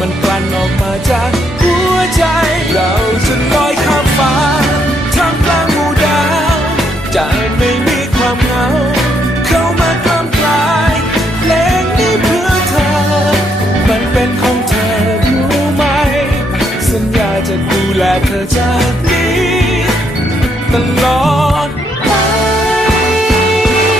มันกลั่นออกมาจากหัวใจ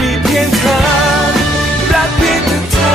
มีเพียงเธอ รักเพียงแต่เธอ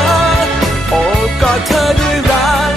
โอบกอดเธอด้วยรัก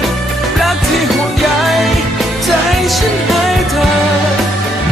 รักที่ห่วงใยใจฉันให้เธอ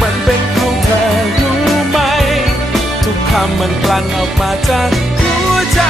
มันเป็นของเธอรู้ไหม ทุกคำมันกลั่นออกมาจากหัวใจ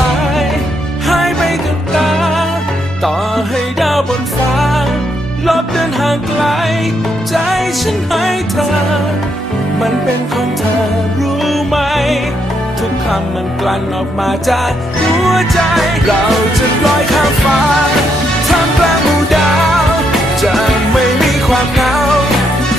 ลายหายไปกับตา ต่อให้ดาวบนฟ้า ลบเดินห่างไกล ใจฉันให้เธอ มันเป็นของเธอรู้ไหม ทุกคำมันกลั่นออกมาจากหัวใจ เราจะลอยข้ามฟ้าทำกลางหมู่ดาว จะไม่มีความเหงา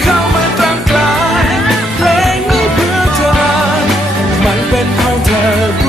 เข้ามาตรามกลายเพลงนี้เพื่อเธอ มันเป็นของเธอ